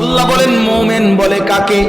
আল্লাহ বলেন, মোমেন বলে কাকে?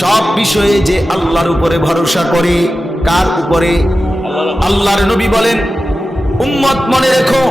সব বিষয়ে যে আল্লাহর উপরে ভরসা করে, কার উপরে? আল্লাহর নবী বলেন, উম্মত মনে রেখো,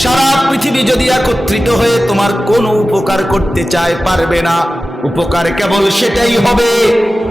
সারা পৃথিবী যদি একত্রিত হয়ে তোমার কোনো উপকার করতে চায়, পারবে না। উপকার কেবল সেটাই হবে,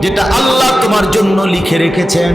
যেটা আল্লাহ তোমার জন্য লিখে রেখেছেন।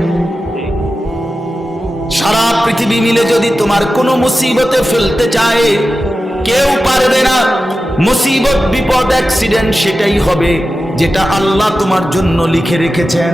সারা পৃথিবী মিলে যদি তোমার কোনো মুসিবতে ফেলতে চায়, কেউ পারবে না। মুসিবত, বিপদ অ্যাক্সিডেন্ট সেটাই হবে যেটা আল্লাহ তোমার জন্য লিখে রেখেছেন।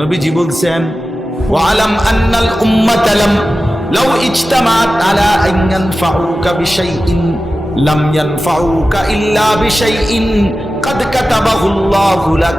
নবীজি বলছেন, ওয়ালাম আন্নাল উম্মাতালাম লাউ ইজতামাত আলা আন ইয়ানফাউকা বিশাইইন, লাম ইয়ানফাউকা ইল্লা বিশাইইন, কাদ কাতাবাহু আল্লাহু লাক।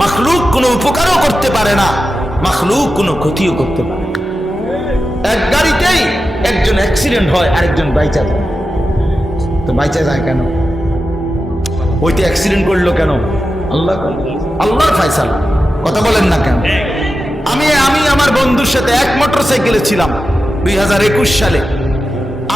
মাখলুক কোনো উপকারও করতে পারে না। মাখলুক কোনো ক্ষতিও করতে পারে এক গাড়িতেই একজন অ্যাক্সিডেন্ট হয়, আরেকজন বাইচা যায় তো বাইচা যায় কেন? ওইতে অ্যাক্সিডেন্ট করল কেন? আল্লাহ আল্লাহর ফায়সালা। কথা বলেন না কেন? আমি আমি আমার বন্ধুর সাথে এক মোটর সাইকেলে ছিলাম দুই হাজার একুশ সালে।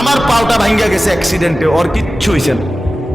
আমার পাওটা ভাঙ্গা গেছে অ্যাক্সিডেন্টে ওর কিচ্ছু হয়েছে না।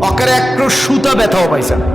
অকারে একটু সুতা ব্যথাও পাইছে না।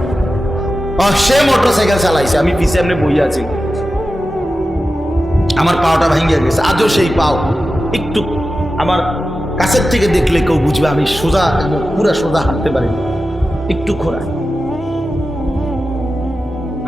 সে মোটর সাইকেল চালাইছে, আমি পিছে এমনি বই আছি। আমার পাওটা ভাঙ্গিয়া গেছে, আজও সেই পাও। একটু আমার কাছের থেকে দেখলে কেউ বুঝবে, আমি সোজা পুরা সোজা হাঁটতে পারি একটু খোরা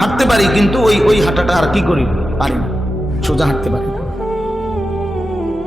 হাঁটতে পারি, কিন্তু ওই ওই হাঁটাটা আর কি করি? পারি না। সোজা হাঁটতে পারি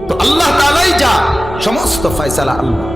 তো আল্লাহ তালাই যা, সমস্ত ফয়সালা আল্লাহ।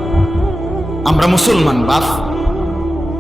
আমরা মুসলমান, বাপ।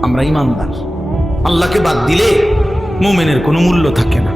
আমরা ইমানদার। আল্লাহকে বাদ দিলে মোমেনের কোনো মূল্য থাকে না।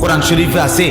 কোরআন শরীফে আছে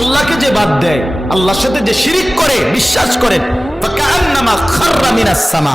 আল্লাহকে যে বাদ দেয় আল্লাহর সাথে যে শিরিক করে বিশ্বাস করে ফাকান্নামা খাররা মিনাস সামা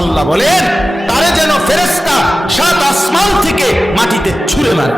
আল্লাহ বলেন তারে যেন ফেরেশতা সাত আসমান থেকে মাটিতে ছুঁড়ে মারে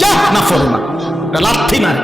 চাপ না ফরমা একটা লাথি মারে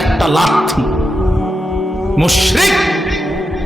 একটা লাথি মুশরিক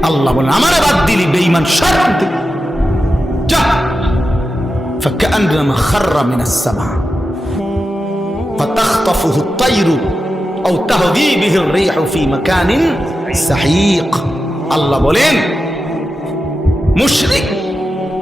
আল্লাহ বলেন আমারে বাদ দিলি বেঈমান সব থেকে যা فكأنما خر من السماء فتخطفه الطير আও রিহু ফি মাকানিন সাহিক। আল্লাহ বলেন, মুশরিক,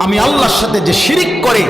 আমি আল্লাহর সাথে যে শিরিক করে,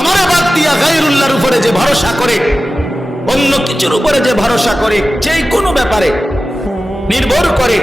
আমার বাদ দিয়া গায়রুল্লাহর উপরে যে ভরসা করে, অন্য কিছুর উপরে যে ভরসা করে যে কোনো ব্যাপারে নির্ভর করে,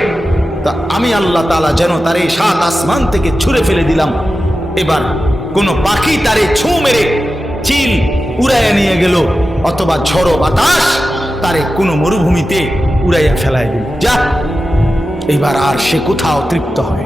তা আমি আল্লাহ তালা যেন তার এই সাত আসমান থেকে ছুঁড়ে ফেলে দিলাম। এবার কোনো পাখি তারে ছুঁ মেরে চিল উড়াইয়া নিয়ে গেল, অথবা ঝড়ো বাতাস তারে কোনো মরুভূমিতে উড়াইয়া ফেলায় দিল। যা! এবার আর সে কোথাও তৃপ্ত হয়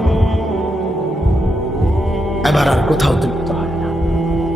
এবার আর কোথাও তৃপ্ত হয় না।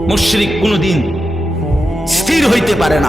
মুশরিক কোনোদিন স্থির হইতে পারে না।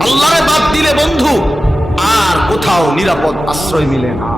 আল্লাহরে বাদ দিলে বন্ধু, আর কোথাও নিরাপদ আশ্রয় মিলে না।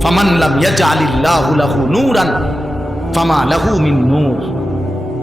ফামান লাম ইয়াজআলিল্লাহু লাহু নূরান, ফামা লাহু মিন নূর।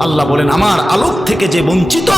আল্লাহ বলেন, আমার আলোক থেকে যে বঞ্চিত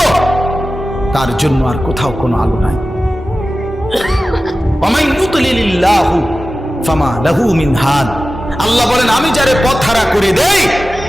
তার জন্য আর কোথাও কোনো আলো নাই। আল্লাহ বলেন, আমি যারে পথ হারা করে দেই,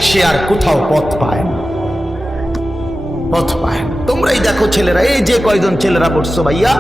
সে আর কোথাও পথ পায় না। পথ পায় না। তোমরাই দেখো ছেলেরা, এই যে কয়জন ছেলেরা পড়ছো ভাইয়া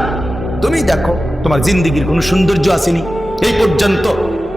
তুমি দেখো, তোমার জিন্দিগির কোনো সৌন্দর্য আসেনি। এই পর্যন্ত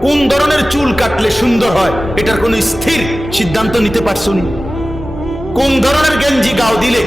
কোন ধরনের চুল কাটলে সুন্দর হয়, এটার কোনো স্থির সিদ্ধান্ত নিতে পারছ কোন ধরনের গেঞ্জি গাও দিলে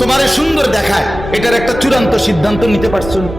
তোমারে সুন্দর দেখায়। এটার একটা চূড়ান্ত সিদ্ধান্ত নিতে পারছ না।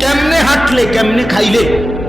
কেমনে হাঁটলে, কেমনে খাইলে,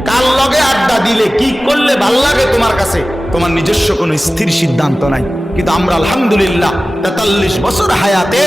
কার লগে আড্ডা দিলে, কি করলে ভালো লাগে তোমার কাছে, তোমার নিজস্ব কোনো স্থির সিদ্ধান্ত নাই। কিন্তু আমরা আলহামদুলিল্লাহ তেতাল্লিশ বছর হায়াতে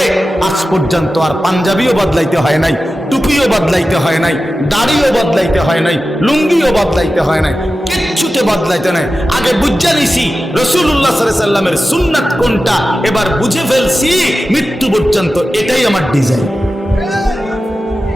আজ পর্যন্ত আর পাঞ্জাবিও বদলাইতে হয় নাই। টুপিও বদলাইতে হয় নাই, দাড়িও বদলাইতে হয় নাই, লুঙ্গিও বদলাইতে হয় নাই, কিচ্ছুতে বদলাইতে নাই। আগে বুঝে নিছি রসুল্লাহ সাল্লামের সুন্নাত কোনটা, এবার বুঝে ফেলছি, মৃত্যু পর্যন্ত এটাই আমার ডিজাইন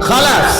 খালাস।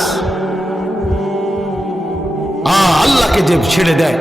আল্লাহকে যে ছেড়ে দেয়,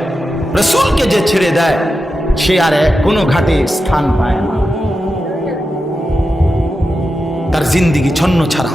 রসুলকে যে ছেড়ে দেয়, সে আর কোনো ঘাটে স্থান পায় না। তার জিন্দিগি ছন্ন ছাড়া।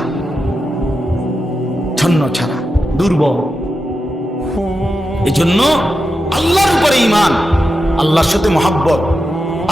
ছন্ন ছাড়া, দুর্বল। এই জন্য আল্লাহর উপরে ইমান আল্লাহর সাথে মহাব্বত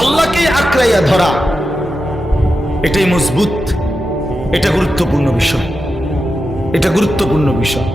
আল্লাহকে আঁকড়াইয়া ধরা, এটাই মজবুত, এটা গুরুত্বপূর্ণ বিষয়। এটা গুরুত্বপূর্ণ বিষয়।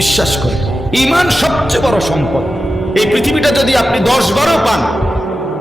বিশ্বাস করে ইমান সবচেয়ে বড় সম্পদ। এই পৃথিবীটা যদি আপনি দশ বারো পান,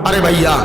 আরে ভাইয়া,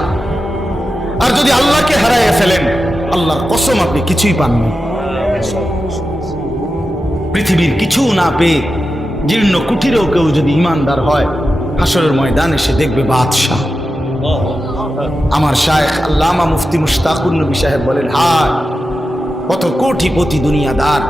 আর যদি আল্লাহকে হারাইয়া ফেলেন, আল্লাহর কসম আপনি কিছুই পাননি। পৃথিবীর কিছু না পেয়ে জীর্ণ কুঠিরেও কেউ যদি ইমানদার হয় হাসরের ময়দান এসে দেখবে বাদশাহ। আমার শায়েখ আল্লামা মুফতি মুশতাকুর নবী সাহেব বলেন হায় কত কোটিপতি দুনিয়াদার।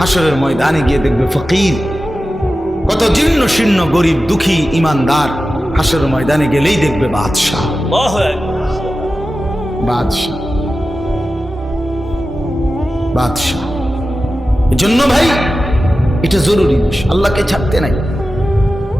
হাসরের ময়দানে গিয়ে দেখবে ফকির। কত জীর্ণ শীর্ণ গরিব দুঃখী ইমানদার হাসরের ময়দানে গেলেই দেখবে বাদশাহ। বাদশাহ। বাদশাহ। এজন্য ভাই, এটা জরুরি বিষয় আল্লাহকে ছাড়তে নাই।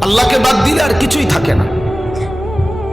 আল্লাহকে বাদ দিলে আর কিছুই থাকে না।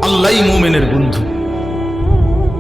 আল্লাহই মোমেনের বন্ধু।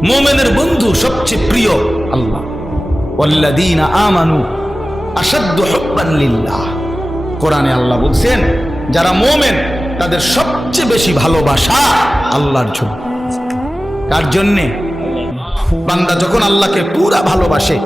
মোমেনের বন্ধু সবচেয়ে প্রিয় আল্লাহ। আমানু কোরআনে আল্লাহ বলছেন, যারা মোমেন, তাদের সবচেয়ে বেশি ভালোবাসা আল্লাহর জন্য। কার জন্যে? বান্দা যখন আল্লাহকে পুরা ভালোবাসে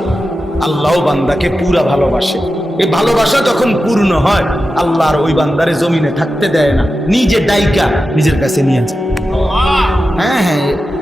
আল্লাহও বান্দাকে পুরা ভালোবাসে। এই ভালোবাসা যখন পূর্ণ হয় আল্লাহ আর ওই বান্দারে জমিনে থাকতে দেয় না। নিজে ডাইকা নিজের কাছে নিয়ে যায়। হ্যাঁ হ্যাঁ।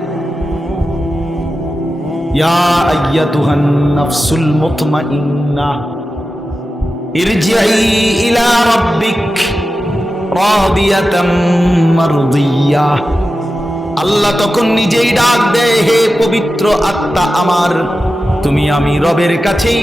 আল্লাহ তখন নিজেই ডাক দেয়, হে পবিত্র আত্মা আমার। তুমি আমি রবের কাছেই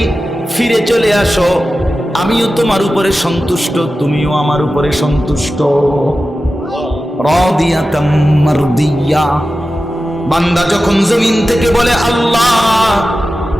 ফিরে চলে আসো। আমিও তোমার উপরে সন্তুষ্ট, তুমিও আমার উপরে সন্তুষ্ট। বান্দা যখন জমিন থেকে বলে, আল্লাহ,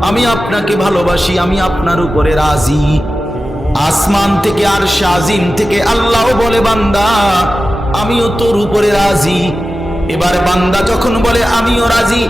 আমি আপনাকে ভালোবাসি, আমি আপনার উপরে রাজি। আসমান থেকে আর শাজিম থেকে আল্লাহ বলে, বান্দা, আমিও তোর উপরে রাজি। এবার বান্দা যখন বলে, আমিও রাজি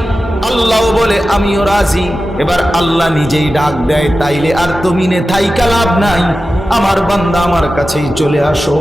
আল্লাহ বলে আমিও রাজি। এবার আল্লাহ নিজেই ডাক দেয় তাইলে আর তুমি নে থাইকা লাভ নাই। আমার বান্দা আমার কাছেই চলে আসো।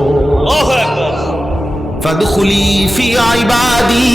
ফাদখুলি ফি আইবাদি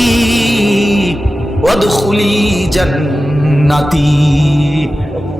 ওয়াদখুলি জান্নাতি।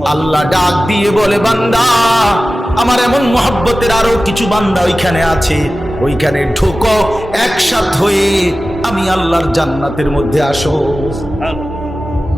আল্লাহ ডাক দিয়ে বলে বান্দা আমার এমন মহাব্বতের আরও কিছু বান্দা ওইখানে আছে। ওইখানে ঢোকো একসাথ হয়ে আমি আল্লাহর জান্নাতের মধ্যে আসো।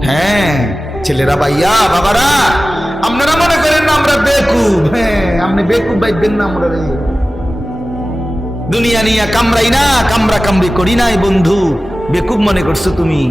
হ্যাঁ ছেলেরা ভাইয়া, বাবারা, আপনারা মনে করেন না আমরা বেকুব? হ্যাঁ আপনি বেকুব বাইবেন না আমরা দুনিয়া নিয়া কামড়াই না, কামড়া কামড়ি করি নাই বন্ধু। বেকুব মনে করছ তুমি?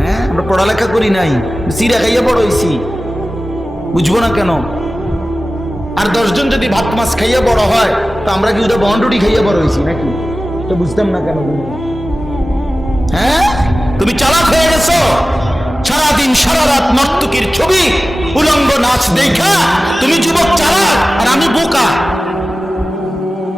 হ্যাঁ আমরা পড়ালেখা করি নাই, সিরা খাইয়া বড় হয়েছি বুঝব না কেন? আর দশজন যদি ভাত মাছ খাইয়া বড় হয়, তো আমরা কি ওটা বন্ডুটি খাইয়া বড় হয়েছি নাকি? তো বুঝতাম না কেন হ্যাঁ তুমি চালাক হয়ে গেছো। সারাদিন সারা রাত নর্তকীর ছবি, উলঙ্গ নাচ দেখা। তুমি যুবক চালাক আর আমি বোকা।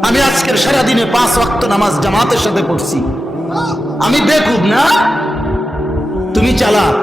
আমি আজকের সারাদিনে পাঁচ ওয়াক্ত নামাজ জামাতের সাথে পড়ছি। আমি বেকুব না? তুমি চালাক।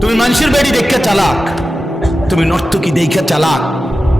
তুমি মানুষের বাড়ি দেখা চালাক। তুমি নর্তকী দেখা চালাক।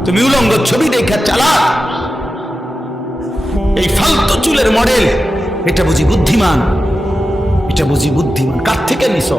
তুমি উলঙ্গ ছবি দেখা চালাক। এই ফালতু চুলের মডেল, এটা বুঝি বুদ্ধিমান। এটা বুঝি বুদ্ধিমান। কার থেকে নিস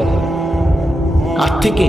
কার থেকে?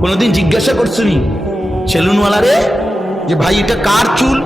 কোনোদিন জিজ্ঞাসা করছুনি, সেলুনওয়ালারে, যে ভাই, এটা কার চুল?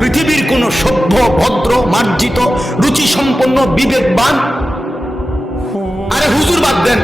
পৃথিবীর কোন সভ্য, ভদ্র, মার্জিত রুচি সম্পন্ন বিবেকবান? আরে হুজুর বাদ দেন।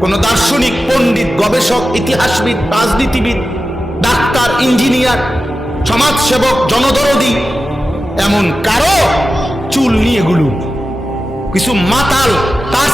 কোন দার্শনিক, পণ্ডিত, গবেষক, ইতিহাসবিদ, রাজনীতিবিদ, ডাক্তার, ইঞ্জিনিয়ার, সমাজসেবক, জনদরদি, এমন কারও চুল নিয়ে গুলু কিছু মাতাল, তার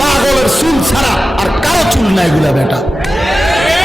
পাগলের চুল ছাড়া আর কারও চুল নাই গুলা বেটা।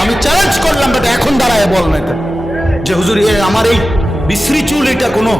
আমি চ্যালেঞ্জ করলাম বেটা, এখন দাঁড়ায় বল না যে হুজুর, এ আমার এই বিশ্রী চুল, এটা কোনো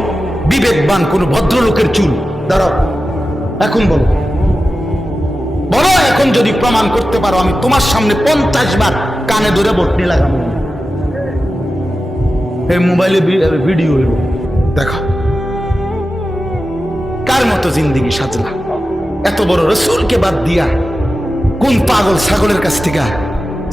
বিবেকবান, কোনো ভদ্রলোকের চুল। দাঁড়াও, এখন বলো। বলো, এখন যদি প্রমাণ করতে পারো, আমি তোমার সামনে পঞ্চাশ বার কানে ধরে বটনি লাগাবো। এই মোবাইলে ভিডিও দেখো। কার মতো জিন্দিগি সাজলা। এত বড় রসুলকে বাদ দিয়া কোন পাগল ছাগলের কাছ থেকে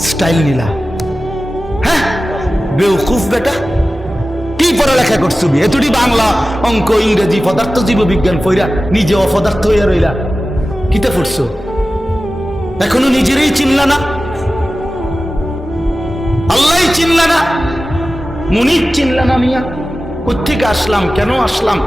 স্টাইল নিলা? হ্যাঁ? বেউকুফ বেটা, কি পড়ালেখা করছ এতটি বাংলা অঙ্ক, ইংরেজি পদার্থ জীব বিজ্ঞান পইরা নিজে অপদার্থ হইয়া রইলা। কিতে পড়ছো এখনও নিজেরই চিনলা না? আল্লাহ চিনলা না? মুনির চিনলা না মিয়া? কোথেকে আসলাম? কেন আসলাম?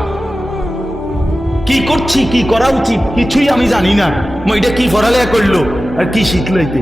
কি করছি, কি করা উচিত? কিছুই আমি জানি না। এটা কি পড়ালেখা করল আর কি শিখলো এতে?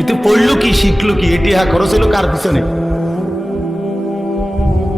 এতে পড়ল কি, শিখলো কি? এটি হ্যাঁ খরচ হলো কার পিছনে?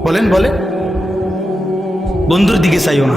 বলেন বলে বন্ধুর দিকে চাইও না।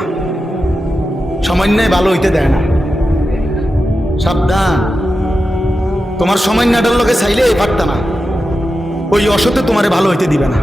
সামান্যায় ভালো হইতে দেয় না। সাবধান। তোমার সামান্যটার লোকে চাইলে পারতা না। ওই অসতে তোমারে ভালো হইতে দিবে না।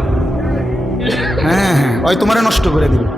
হ্যাঁ হ্যাঁ। ওই তোমারে নষ্ট করে দিবে।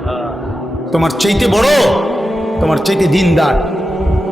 তোমার চাইতে বড়, তোমার চাইতে দিনদার,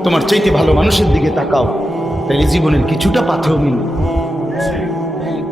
তোমার চাইতে ভালো মানুষের দিকে তাকাও। তাই জীবনের কিছুটা পাথর মিল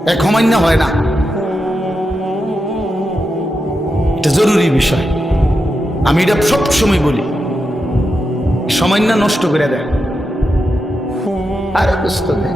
এক সমান্য হয় না। এটা জরুরি বিষয়। আমি এটা সব সময় বলি। সামান্য নষ্ট করে দেয়। আরে দোস্ত দেখ।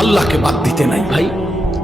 আল্লাহকে বাদ দিতে নাই ভাই।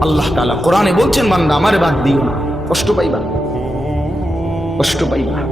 আল্লাহ তালা কোরআনে বলছেন, বান্দা, আমারে বাদ দিও না। কষ্ট পাইবা কষ্ট পাই না।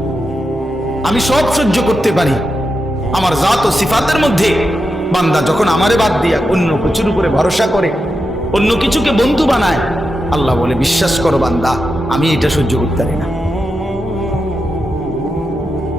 আমি সব সহ্য করতে পারি। আমার জাত ও সিফাতের মধ্যে বান্দা যখন আমারে বাদ দিয়া অন্য কিছুর উপরে ভরসা করে, অন্য কিছুকে বন্ধু বানায়, আল্লাহ বলে, বিশ্বাস করো বান্দা, আমি এটা সহ্য করতে পারি না।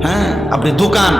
হ্যাঁ আপনি দোকান,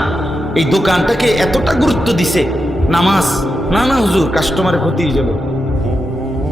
এই দোকানটাকে এতটা গুরুত্ব দিছে, নামাজ, না না হুজুর কাস্টমারের ক্ষতি হয়ে যাবে।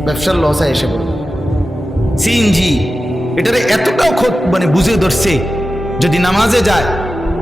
ব্যবসার লসে এসে পড়বে। সিএনজি এটারে এতটাও মানে বুঝে ধরছে, যদি নামাজে যায়,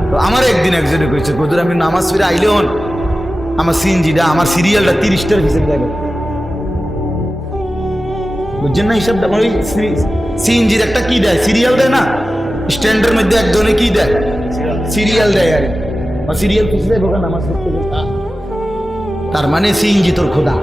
তো আমার একদিন একজনে কইছে, হুজুর, আমি নামাজ ফিরে আইলে হন। আমার সিএনজিটা, আমার সিরিয়ালটা তিরিশটার হিসেবে যাবে বুঝছেন না হিসাবটা? আমার ওই সিএনজির একটা কি দেয়? সিরিয়াল দেয় না? স্ট্যান্ডের মধ্যে একজনে কি দেয়? সিরিয়াল দেয় আর। সিরিয়াল কিছু দেয় বোকা নামাজ পড়তে তার মানে সিএনজি তোর খোদা।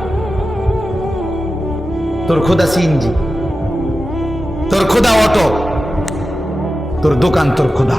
তোর খোদা সিএনজি। তোর খোদা অটো। তোর দোকান তোর খোদা।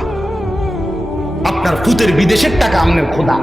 আপনার ফুতের বিদেশের টাকা আমনের খোদা।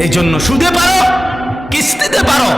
এই জন্য সুদে পারো, কিস্তিতে পারো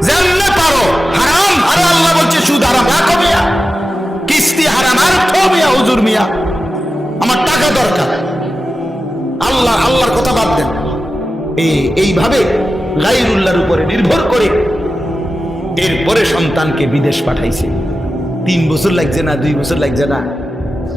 যেমনে পারো। হারাম, আরে আল্লাহ বলছে, সুদ হারাম। রাখো মিয়া। কিস্তি হারাম, আর মিয়া, হুজুর মিয়া। আমার টাকা দরকার। আল্লাহ, আল্লাহর কথা বাদ দেন। এই, এইভাবে গাইরুল্লাহর উপরে নির্ভর করে এরপরে সন্তানকে বিদেশ পাঠাইছে। তিন বছর লাগছে না দুই বছর লাগছে না।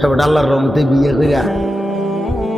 সব আল্লাহর রঙতে বিয়ে করিয়া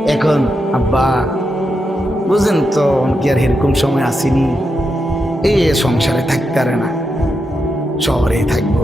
এখন আব্বা বুঝেন তো কি আর এরকম সময় আসেনি। এই সংসারে থাকতে পারে না। শহরে থাকব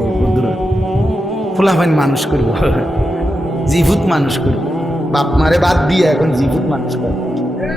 ফুলাফাইন মানুষ করব। জিভুত মানুষ করব। বাপ মারে বাদ দিয়ে এখন জিভুত মানুষ করব।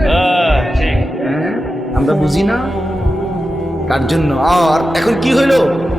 হ্যাঁ? আমরা বুঝি না? কার জন্য? আর এখন কি হইল?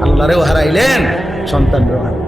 আল্লাহরেও হারাইলেন সন্তানরেও হারাইলেন।